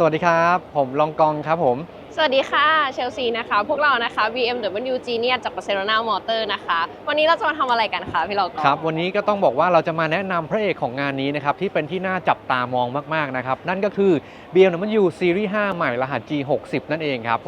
สวัสดีครับ ผมลองกองครับผม สวัสดีค่ะเชลซีนะคะ พวกเรานะคะ BMW Genius จาก Barcelona Motor นะคะ วันนี้เราจะมาทำอะไรกันคะพี่เราก็ครับ วันนี้ก็ต้องบอกว่าเราจะมาแนะนำพระเอกของงานนี้นะครับ ที่เป็นที่น่าจับตามองมาก ๆ นะครับ นั่นก็คือ BMW Series 5 ใหม่รหัส G60 นั่นเองครับ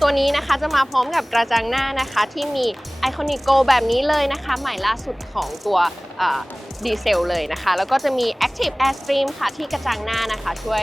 ตัวนี้นะคะจะมาพร้อมกับกระจังหน้านะคะที่มีไอคอนิโกแบบนี้เลยนะคะ ใหม่ล่าสุดของตัวดีเซลเลยนะคะ แล้วก็จะมี Active Airstream ค่ะที่กระจังหน้านะคะ ช่วย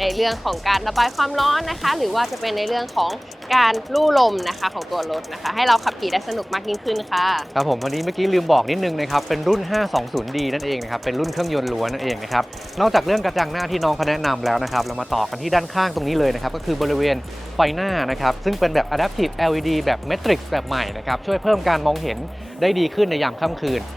ในเรื่องของการระบายความร้อนนะคะ หรือว่าจะเป็นในเรื่องของ การลู่ลมนะคะของตัวรถนะคะ ให้เราขับขี่ได้สนุกมากยิ่งขึ้นค่ะ ครับผมวันนี้เมื่อกี้ลืมบอกนิดนึงนะครับ เป็นรุ่น 520D นั่นเองนะครับ เป็นรุ่นเครื่องยนต์ล้วนนั่นเองนะครับ นอกจากเรื่องกระจังหน้าที่น้องเขาแนะนำแล้วนะครับ เรามาต่อกันที่ด้านข้างตรงนี้เลยนะครับ ก็คือบริเวณไฟหน้านะครับ ซึ่งเป็นแบบ Adaptive LED แบบ Matrix แบบใหม่นะครับ ช่วยเพิ่มการมองเห็นได้ดีขึ้นในยามค่ำคืน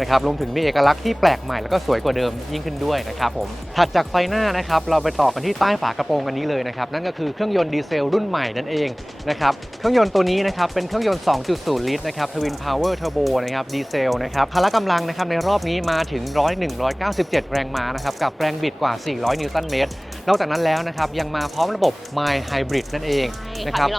นะครับรวมถึงมีเอกลักษณ์ที่แปลกใหม่แล้วก็สวยกว่าเดิมยิ่งขึ้นด้วยนะครับผมถัดจากไฟหน้านะครับเราไปต่อกันที่ใต้ฝากระโปรงกันนี้เลยนะครับนั่นก็คือเครื่องยนต์ดีเซลรุ่นใหม่นั่นเองนะครับเครื่องยนต์ตัวนี้นะครับเป็นเครื่องยนต์ 2.0 ลิตรนะครับ Twin Power Turbo นะครับดีเซลนะครับพละกำลังนะครับในรอบนี้มาถึง 101 197 แรงม้านะครับกับแรงบิดกว่า 400 นิวตันเมตรนอกจากนั้นแล้วนะครับยังมาพร้อมระบบ My Hybrid นั่นเองใช่ค่ะนะครับพี่ร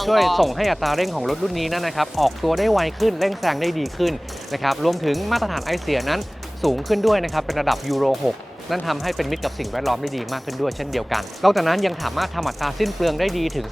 องช่วยกองส่งให้อัตราเร่งของรถรุ่นนี้นั้นนะครับออกตัวได้ไวขึ้นเร่งแซงได้ดีขึ้นนะครับรวมถึงมาตรฐานไอเสียนั้นสูงขึ้นด้วยนะครับเป็นระดับยูโร 6 นั่นทำให้เป็นมิตรกับสิ่งแวดล้อมได้ดีมากขึ้นด้วยเช่นเดียวกัน นอกจากนั้นยังสามารถทำอัตราสิ้นเปลืองได้ดีถึง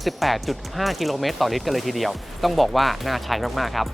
18.5 กิโลเมตรต่อลิตรกันเลยทีเดียว ต้องบอกว่าน่าใช้มากๆครับ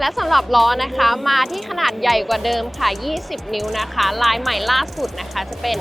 และสำหรับล้อนะคะมาที่ขนาดใหญ่กว่าเดิมค่ะ 20 นิ้วนะคะ ลายใหม่ล่าสุดนะคะ จะเป็น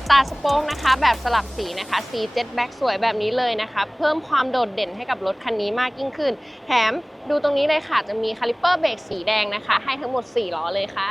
สตาร์สโป๊กนะคะ แบบสลับสีนะคะสีเจ็ตแบ็กสวยแบบนี้เลยนะคะ เพิ่มความโดดเด่นให้กับรถคันนี้มากยิ่งขึ้น แถมดูตรงนี้เลยค่ะ จะมีคาลิปเปอร์เบรกสีแดงนะคะ ให้ทั้งหมด 4 ล้อเลยค่ะ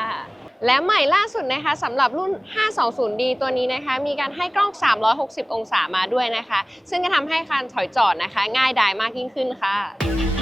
และใหม่ล่าสุดนะคะสำหรับรุ่น 520D ตัวนี้นะคะ มีการให้กล้อง 360 องศามาด้วยนะคะ ซึ่งจะทำให้การถอยจอดนะคะ ง่ายดายมากยิ่งขึ้นค่ะ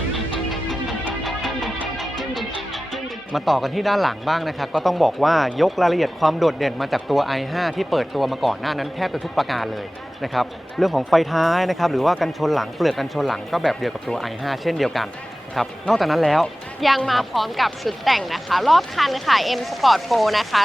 มาต่อกันที่ด้านหลังบ้างนะครับ ก็ต้องบอกว่ายกรายละเอียดความโดดเด่นมาจากตัว i5 ที่เปิดตัวมาก่อนหน้านั้นแทบจะทุกประการเลยนะครับเรื่องของไฟท้ายนะครับหรือว่ากันชนหลังเปลือกกันชนหลังก็แบบเดียวกับตัว i5 เช่นเดียวกันนะครับนอกจากนั้นแล้วยังมาพร้อมกับชุดแต่งนะคะ รอบคันค่ะ M Sport Pro นะคะ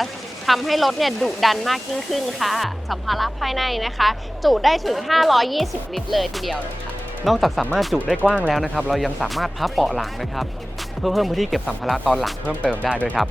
ทำให้รถเนี่ยดุดันมากยิ่งขึ้นค่ะ สัมภาระภายในนะคะ จุได้ถึง 520 ลิตรเลยทีเดียวเลยค่ะนอกจากสามารถจุได้กว้างแล้วนะครับ เรายังสามารถพับเบาะหลังนะครับ เพื่อเพิ่มพื้นที่เก็บสัมภาระตอนหลังเพิ่มเติมได้ด้วยครับ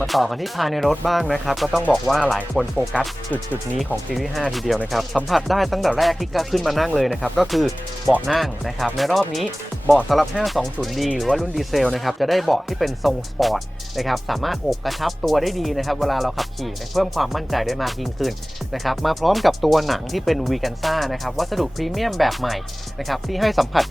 มาต่อกันที่ภายในรถบ้างนะครับ ก็ต้องบอกว่าหลายคนโฟกัสจุดจุดนี้ของซีรีส์ 5 ทีเดียวนะครับ สัมผัสได้ตั้งแต่แรกที่ขึ้นมานั่งเลยนะครับ ก็คือเบาะนั่งนะครับ ในรอบนี้เบาะสำหรับ 520D หรือว่ารุ่นดีเซลนะครับ จะได้เบาะที่เป็นทรงสปอร์ต นะครับสามารถอบกระชับตัวได้ดีนะครับเวลาเราขับขี่เพิ่มความมั่นใจได้มากยิ่งขึ้นนะครับมาพร้อมกับตัวหนังที่เป็นวีกันซ่านะครับวัสดุพรีเมียมแบบใหม่นะครับที่ให้สัมผัส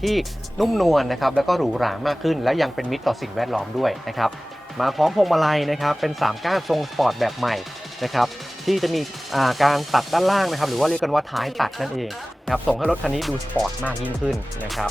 ที่นุ่มนวลนะครับแล้วก็หรูหรามากขึ้น และยังเป็นมิตรต่อสิ่งแวดล้อมด้วยนะครับมาพร้อมพวงมาลัยนะครับเป็น 3 ก้านทรงสปอร์ตแบบใหม่นะครับที่จะมีาการตัดด้านล่างนะครับหรือว่าเรียกกันว่าท้ายตัดนั่นเองนะครับส่งให้รถคันนี้ดูสปอร์ตมากยิ่งขึ้นนะครับ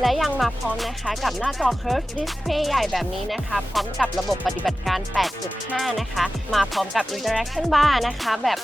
และยังมาพร้อมนะคะกับหน้าจอ Curve Display ใหญ่แบบนี้นะคะ พร้อมกับระบบปฏิบัติการ 8.5 นะคะ มาพร้อมกับ Interaction Bar นะคะ แบบ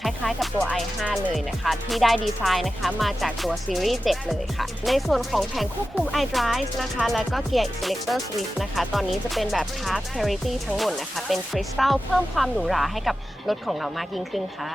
คล้ายๆกับตัว i5 เลยนะคะ ที่ได้ดีไซน์นะคะมาจากตัว Series 7 เลยค่ะ ในส่วนของแผงควบคุม iDrive นะคะ แล้วก็ Gear Selector Switch นะคะ ตอนนี้จะเป็นแบบ Charge Parity ทั้งหมดนะคะ เป็นคริสตัลเพิ่มความหรูหราให้กับรถของเรามากยิ่งขึ้นค่ะ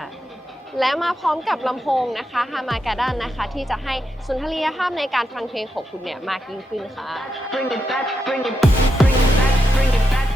และมาพร้อมกับลำโพงนะคะฮามากาดันนะคะ ที่จะให้สุนทรียภาพในการฟังเพลงของคุณเนี่ยมากยิ่งขึ้นค่ะ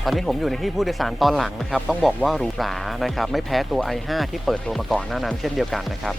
ตอนนี้ผมอยู่ในที่ผู้โดยสารตอนหลังนะครับ ต้องบอกว่าหรูหรานะครับ ไม่แพ้ตัว i5 ที่เปิดตัวมาก่อนหน้านั้น เช่นเดียวกันนะครับ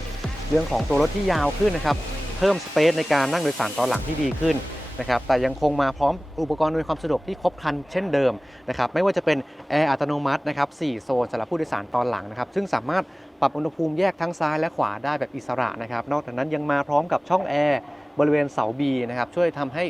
เรื่องของตัวรถที่ยาวขึ้นนะครับ เพิ่มสเปซในการนั่งโดยสารตอนหลังที่ดีขึ้นนะครับแต่ยังคงมาพร้อมอุปกรณ์อำนวยความสะดวกที่ครบครันเช่นเดิมนะครับไม่ว่าจะเป็นแอร์อัตโนมัตินะครับ4โซนสำหรับผู้โดยสารตอนหลังนะครับซึ่งสามารถ ปรับอุณหภูมิแยกทั้งซ้ายและขวาได้แบบอิสระนะครับ นอกจากนั้นยังมาพร้อมกับช่องแอร์บริเวณเสา B นะครับช่วยทำให้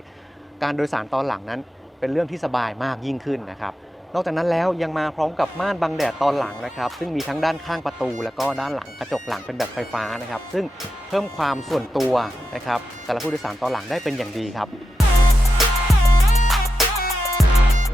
การโดยสารตอนหลังนั้น เป็นเรื่องที่สบายมากยิ่งขึ้นนะครับนอกจากนั้นแล้วยังมาพร้อมกับม่านบังแดดตอนหลังนะครับ ซึ่งมีทั้งด้านข้างประตู แล้วก็ด้านหลังกระจกหลังเป็นแบบไฟฟ้านะครับ ซึ่งเพิ่มความส่วนตัวนะครับสำหรับผู้โดยสารตอนหลังได้เป็นอย่างดีครับ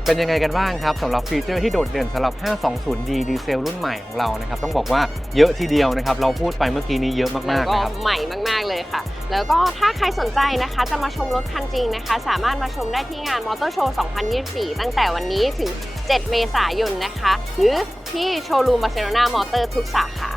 เป็นยังไงกันบ้างครับสำหรับฟีเจอร์ที่โดดเด่นสำหรับ 520D ดีเซลรุ่นใหม่ของเรานะครับต้องบอกว่าเยอะทีเดียวนะครับ เราพูดไปเมื่อกี้นี้เยอะแล้มากๆก็นะครับ ใหม่มาก ๆ เลยค่ะ แล้วก็ถ้าใครสนใจนะคะจะมาชมรถคันจริงนะคะ สามารถมาชมได้ที่งานมอเตอร์โชว์2024 ตั้งแต่วันนี้ถึง 7 เมษายนนะคะ หรือที่โชว์รูมบาร์เซโลนามอเตอร์ทุกสาขา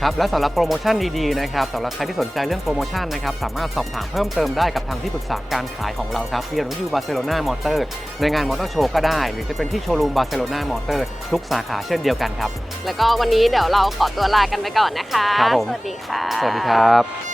ค่ะครับและสำหรับโปรโมชั่นดีๆนะครับสำหรับใครที่สนใจเรื่องโปรโมชั่นนะครับสามารถสอบถามเพิ่มเติมได้กับทางที่ปรึกษาการขายของเราครับ BMW Barcelona Motor ในงานมอเตอร์โชว์ก็ได้ หรือจะเป็นที่โชว์รูม Barcelona Motor ทุกสาขาเช่นเดียวกันครับ แล้วก็วันนี้เดี๋ยวเราขอตัวลากันไปก่อนนะคะ ครับผม สวัสดีค่ะ สวัสดีครับ